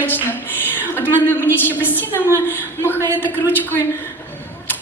точно. От мене мені ще постійно махає так ручкою.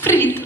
Привіт.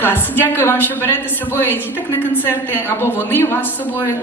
Клас. Дякую вам, що берете з собою діток на концерти, або вони вас з собою.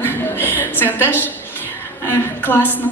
Це теж е, класно.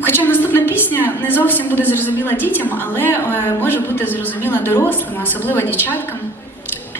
Хоча наступна пісня не зовсім буде зрозуміла дітям, але е, може бути зрозуміла дорослим, особливо дівчаткам,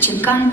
жінкам.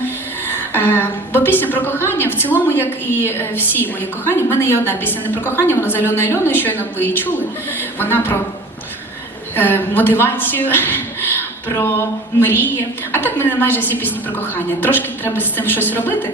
Е, бо пісня про кохання в цілому, як і всі мої кохання, в мене є одна пісня не про кохання, вона з Альоною Альоною, щойно ви її чули. Вона про е, мотивацію, про мрії. А так мене майже всі пісні про кохання. Трошки треба з цим щось робити,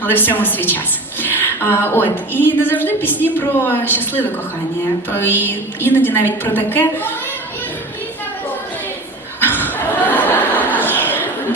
але всьому свій час. А, от, і не завжди пісні про щасливе кохання, то і іноді навіть про таке.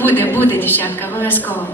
Буде, буде, дівчатка, обов'язково.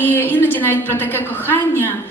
І іноді навіть про таке кохання,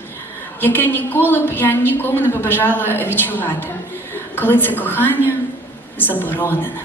яке ніколи б я нікому не побажала відчувати, коли це кохання заборонене.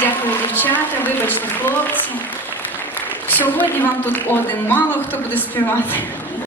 Дякую, дівчата. Вибачте, хлопці. Сьогодні вам тут один, мало хто буде співати.